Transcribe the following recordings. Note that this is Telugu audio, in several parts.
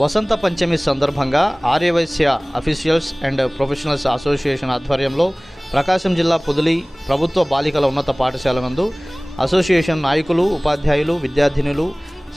వసంత పంచమి సందర్భంగా Aryavysya officials and professionals association ఆధ్వర్యంలో ప్రకాశం జిల్లా పొదిలి ప్రభుత్వ బాలికల ఉన్నత పాఠశాల నందు అసోసియేషన్ నాయకులు ఉపాధ్యాయులు విద్యార్థినులు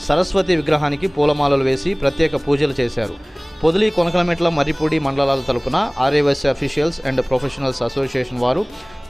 సరస్వతి విగ్రహానికి పూలమాలలు వేసి ప్రత్యేక పూజలు చేశారు. పొదిలి కొనకలమెట్ల మర్రిపూడి మండలాల తరపున Aryavysya officials and professionals association వారు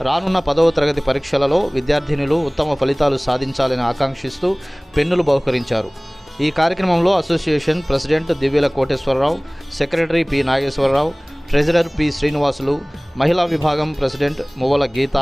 రానున్న పదవ తరగతి పరీక్షలలో విద్యార్థినులు ఉత్తమ ఫలితాలు సాధించాలని ఆకాంక్షిస్తూ పెన్నులు బహుకరించారు. ఈ కార్యక్రమంలో association president Divyala Koteswararao secretary P Nageswararao treasurer P Srinivasulu మహిళా విభాగం ప్రెసిడెంట్ మువ్వల గీత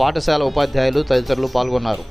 పాఠశాల ఉపాధ్యాయులు తదితరులు పాల్గొన్నారు.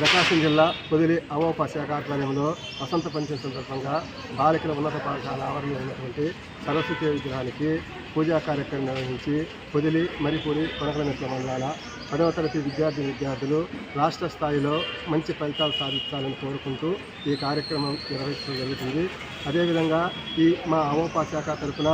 ప్రకాశం జిల్లా పొదిలి అవోపా శాఖ ఆధ్వర్యంలో వసంత పంచమి సందర్భంగా బాలికల ఉన్నత పాఠశాల ఆవరణలో ఉన్నటువంటి సరస్వతి విగ్రహానికి పూజా కార్యక్రమం నిర్వహించి పొదిలి మరిపూడి కొనకలమెట్ల మండలాల పదవ తరగతి విద్యార్థి విద్యార్థులు రాష్ట్ర స్థాయిలో మంచి ఫలితాలు సాధించాలని కోరుకుంటూ ఈ కార్యక్రమం నిర్వహించడం జరుగుతుంది. అదేవిధంగా ఈ మా అవోపా శాఖ తరఫున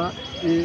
ఈ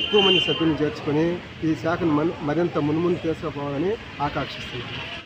ఎక్కువ మంది సభ్యులను చేర్చుకొని ఈ శాఖను మరింత మున్ముందు తీసుకుపోవాలని ఆకాంక్షిస్తున్నాను.